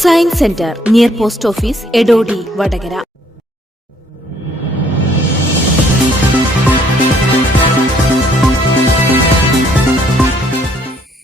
Science centre near post office Edodi Vadakara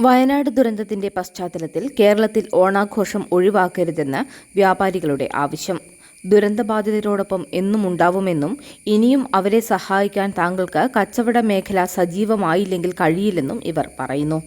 Wayanad ദുരന്തത്തിന്റെ പശ്ചാത്തലത്തിൽ കേരളത്തിൽ ഓണാഘോഷം ഒഴിവാക്കരുതെന്ന് വ്യാപാരികളുടെ ആവശ്യം. ദുരന്തബാധിതരോടൊപ്പം എന്നും ഉണ്ടാവുമെന്നും ഇനിയും അവരെ സഹായിക്കാൻ താങ്കൾക്ക് കച്ചവട മേഖല സജീവമായില്ലെങ്കിൽ കഴിയില്ലെന്നും ഇവർ പറയുന്നു.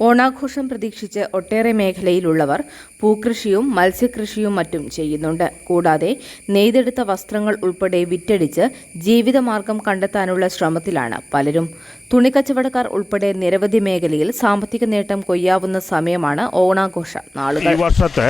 ഓണാഘോഷം പ്രതീക്ഷിച്ച് ഒട്ടേറെ മേഖലയിലുള്ളവർ പൂക്കൃഷിയും മത്സ്യകൃഷിയും മറ്റും ചെയ്യുന്നുണ്ട്. കൂടാതെ നെയ്തെടുത്ത വസ്ത്രങ്ങൾ ഉൾപ്പെടെ വിറ്റടിച്ച് ജീവിതമാർഗം കണ്ടെത്താനുള്ള ശ്രമത്തിലാണ് പലരും. തുണിക്കച്ചവടക്കാർ ഉൾപ്പെടെ നിരവധി മേഖലയിൽ സാമ്പത്തിക നേട്ടം കൊയ്യാവുന്ന സമയമാണ് ഓണാഘോഷ നാളുകൾ. ഈ വർഷത്തെ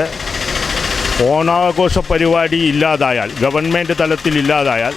ഓണാഘോഷ പരിപാടി ഇല്ലാതായാൽ ഗവൺമെന്റ് തലത്തിൽ ഇല്ലാതായാൽ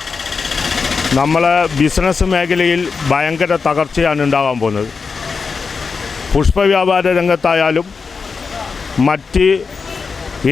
നമ്മളെ ബിസിനസ് മേഖലയിൽ ഭയങ്കര തകർച്ചയാണ് ഉണ്ടാകാൻ പോകുന്നത്. പുഷ്പവ്യാപാര രംഗത്തായാലും മറ്റ്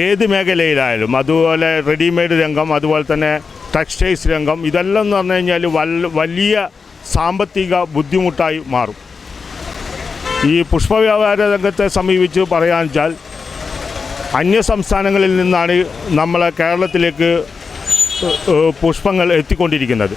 ഏത് മേഖലയിലായാലും അതുപോലെ റെഡിമെയ്ഡ് രംഗം അതുപോലെ തന്നെ ടെക്സ്റ്റൈൽസ് രംഗം ഇതെല്ലാം എന്ന് പറഞ്ഞു കഴിഞ്ഞാൽ വലിയ സാമ്പത്തിക ബുദ്ധിമുട്ടായി മാറും. ഈ പുഷ്പവ്യാപാര രംഗത്തെ സമീപിച്ച് പറയാൻ വെച്ചാൽ അന്യ സംസ്ഥാനങ്ങളിൽ നിന്നാണ് നമ്മളെ കേരളത്തിലേക്ക് പുഷ്പങ്ങൾ എത്തിക്കൊണ്ടിരിക്കുന്നത്.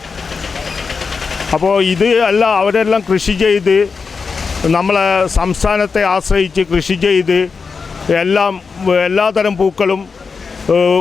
അപ്പോൾ ഇത് അല്ല അവരെല്ലാം കൃഷി ചെയ്ത് നമ്മളെ സംസ്ഥാനത്തെ ആശ്രയിച്ച് കൃഷി ചെയ്ത് എല്ലാം എല്ലാതരം പൂക്കളും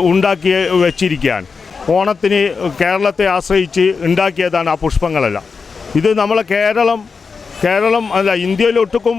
ഉണ്ടാക്കി വെച്ചിരിക്കുകയാണ്. ഓണത്തിന് കേരളത്തെ ആശ്രയിച്ച് ഉണ്ടാക്കിയതാണ് ആ പുഷ്പങ്ങളെല്ലാം. ഇത് നമ്മളെ കേരളം കേരളം അല്ല ഇന്ത്യയിലൊട്ടുക്കും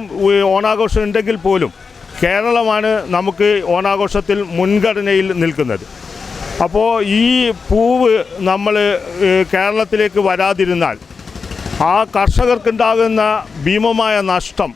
ഓണാഘോഷം ഉണ്ടെങ്കിൽ പോലും കേരളമാണ് നമുക്ക് ഓണാഘോഷത്തിൽ മുൻഗണനയിൽ നിൽക്കുന്നത്. അപ്പോൾ ഈ പൂവ് നമ്മൾ കേരളത്തിലേക്ക് വരാതിരുന്നാൽ ആ കർഷകർക്കുണ്ടാകുന്ന ഭീമമായ നഷ്ടം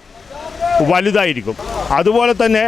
വലുതായിരിക്കും. അതുപോലെ തന്നെ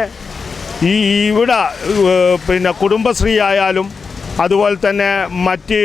ഈ ഇവിടെ പിന്നെ കുടുംബശ്രീ ആയാലും അതുപോലെ തന്നെ മറ്റ്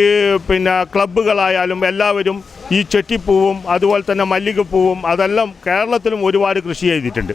പിന്നെ ക്ലബ്ബുകളായാലും എല്ലാവരും ഈ ചെട്ടിപ്പൂവും അതുപോലെ തന്നെ മല്ലികപ്പൂവും അതെല്ലാം കേരളത്തിലും ഒരുപാട് കൃഷി ചെയ്തിട്ടുണ്ട്.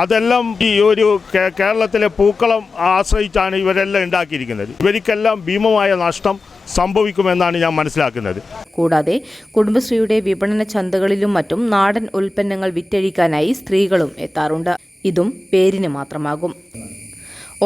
അതെല്ലാം ഈ ഒരു കേരളത്തിലെ പൂക്കളം ആശ്രയിച്ചാണ് ഇവരെല്ലാം ഉണ്ടാക്കിയിരിക്കുന്നത്. ഇവർക്കെല്ലാം ഭീമമായ നഷ്ടം സംഭവിക്കുമെന്നാണ് ഞാൻ മനസ്സിലാക്കുന്നത്. കൂടാതെ കുടുംബശ്രീയുടെ വിപണന ചന്തകളിലും മറ്റും നാടൻ ഉൽപ്പന്നങ്ങൾ വിറ്റഴിക്കാനായി സ്ത്രീകളും എത്താറുണ്ട്. ഇതും പേരിന് മാത്രമാകും.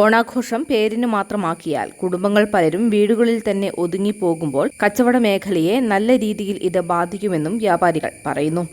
ഓണാഘോഷം പേരിന് മാത്രമാക്കിയാൽ കുടുംബങ്ങൾ പലരും വീടുകളിൽ തന്നെ ഒതുങ്ങിപ്പോകുമ്പോൾ കച്ചവട മേഖലയെ നല്ല രീതിയിൽ ഇത് ബാധിക്കുമെന്നും വ്യാപാരികൾ പറയുന്നു.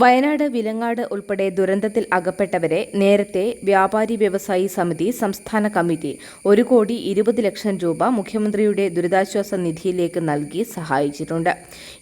വയനാട് വിലങ്ങാട് ഉൾപ്പെടെ ദുരന്തത്തിൽ അകപ്പെട്ടവരെ നേരത്തെ വ്യാപാരി വ്യവസായി സമിതി സംസ്ഥാന കമ്മിറ്റി ഒരു കോടി ഇരുപത് ലക്ഷം രൂപ മുഖ്യമന്ത്രിയുടെ ദുരിതാശ്വാസ നിധിയിലേക്ക് നൽകി സഹായിച്ചിട്ടുണ്ട്.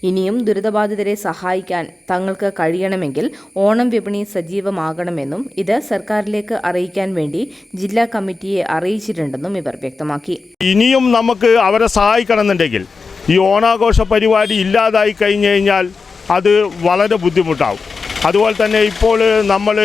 ഇനിയും ദുരിതബാധിതരെ സഹായിക്കാൻ തങ്ങൾക്ക് കഴിയണമെങ്കിൽ ഓണം വിപണി സജീവമാകണമെന്നും ഇത് സർക്കാരിലേക്ക് അറിയിക്കാൻ വേണ്ടി ജില്ലാ കമ്മിറ്റിയെ അറിയിച്ചിട്ടുണ്ടെന്നും ഇവർ വ്യക്തമാക്കി. ഇനിയും നമുക്ക് അവരെ സഹായിക്കണമെന്നുണ്ടെങ്കിൽ ഈ ഓണാഘോഷ പരിപാടി ഇല്ലാതായി കഴിഞ്ഞു കഴിഞ്ഞാൽ അത് വളരെ ബുദ്ധിമുട്ടാവും. അതുപോലെ തന്നെ ഇപ്പോൾ നമ്മൾ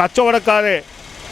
കച്ചവടക്കാരെ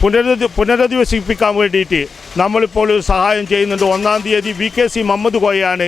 പുനരധി പുനരധിവസിപ്പിക്കാൻ വേണ്ടിയിട്ട് നമ്മളിപ്പോൾ സഹായം ചെയ്യുന്നുണ്ട്. ഒന്നാം തീയതി വി കെ സി മുഹമ്മദ് കോയയാണ്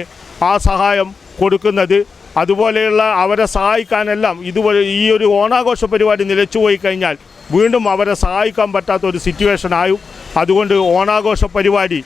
ആ സഹായം കൊടുക്കുന്നത്. അതുപോലെയുള്ള അവരെ സഹായിക്കാനെല്ലാം ഇതുപോലെ ഈ ഒരു ഓണാഘോഷ പരിപാടി നിലച്ചുപോയി കഴിഞ്ഞാൽ വീണ്ടും അവരെ സഹായിക്കാൻ പറ്റാത്ത ഒരു സിറ്റുവേഷൻ ആയും. അതുകൊണ്ട് ഓണാഘോഷ പരിപാടി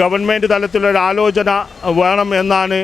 ഗവൺമെന്റ് തലത്തിലൊരു ആലോചന വേണം എന്നാണ്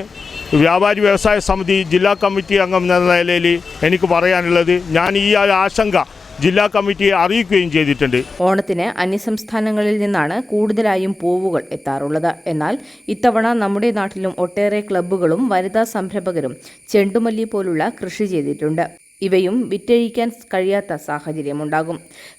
വ്യാപാരി വ്യവസായ സമിതി ജില്ലാ കമ്മിറ്റി അംഗം എന്ന നിലയിൽ എനിക്ക് പറയാനുള്ളത് ഞാൻ ഈ ആശങ്ക ജില്ലാ കമ്മിറ്റിയെ അറിയിക്കുകയും ചെയ്തിട്ടുണ്ട്. ഓണത്തിന് അന്യസംസ്ഥാനങ്ങളിൽ നിന്നാണ് കൂടുതലായും പൂവുകൾ എത്താറുള്ളത്. എന്നാൽ ഇത്തവണ നമ്മുടെ നാട്ടിലും ഒട്ടേറെ ക്ലബ്ബുകളും വനിതാ സംരംഭകരും ചെണ്ടുമല്ലി പോലുള്ള കൃഷി ചെയ്തിട്ടുണ്ട്. ഇവയും വിറ്റഴിക്കാൻ കഴിയാത്ത സാഹചര്യമുണ്ടാകും.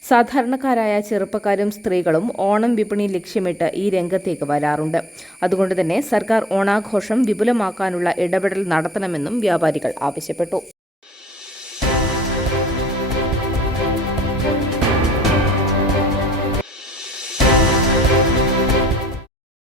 സാധാരണക്കാരായ ചെറുപ്പക്കാരും സ്ത്രീകളും ഓണം വിപണി ലക്ഷ്യമിട്ട് ഈ രംഗത്തേക്ക് വരാറുണ്ട്. അതുകൊണ്ട് തന്നെ സർക്കാർ ഓണാഘോഷം വിപുലമാക്കാനുള്ള ഇടപെടൽ നടത്തണമെന്നും വ്യാപാരികൾ ആവശ്യപ്പെട്ടു.